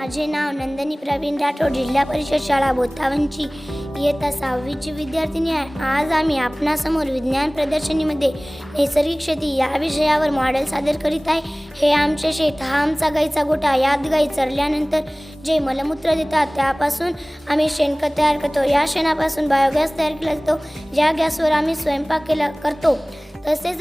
माझे नाव नंदनी प्रवीण राठोड जिल्हा परिषद शाळा बोथावंची इयत्ता सहावीची विद्यार्थिनी आहे. आज आम्ही आपणासमोर विज्ञान प्रदर्शनीमध्ये नैसर्गिक शेती या विषयावर मॉडेल सादर करीत आहे. हे आमचे शेत हा आमचा गाईचा गोठा. यात गाई चरल्यानंतर जे मलमूत्र देतात त्यापासून आम्ही शेणखत तयार करतो. या शेणापासून बायोगॅस तयार केला जातो. ज्या गॅसवर आम्ही स्वयंपाक केला करतो तसेच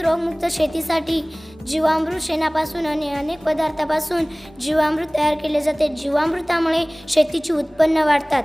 रोगमुक्त शेतीसाठी जीवामृत शेणापासून आणि अनेक पदार्थापासून जीवामृत तयार केले जाते. जीवामृतामुळे शेतीची उत्पन्न वाढतात.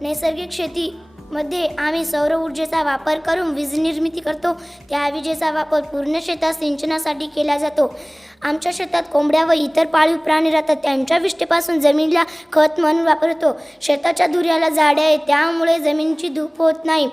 नैसर्गिक शेतीमध्ये आम्ही सौर ऊर्जेचा वापर करून वीज निर्मिती करतो. त्या विजेचा वापर पूर्ण शेतात सिंचनासाठी केला जातो. आमच्या शेतात कोंबड्या व इतर पाळीव प्राणी राहतात. त्यांच्या विष्ठेपासून जमिनीला खत म्हणून वापरतो. शेताच्या धुऱ्याला झाडे आहेत. त्यामुळे जमिनीची धूप होत नाही.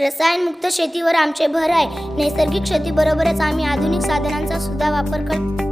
रसायनमुक्त शेतीवर आमचे भर आहे. नैसर्गिक शेतीबरोबरच आम्ही आधुनिक साधनांचा सुद्धा वापर करतो.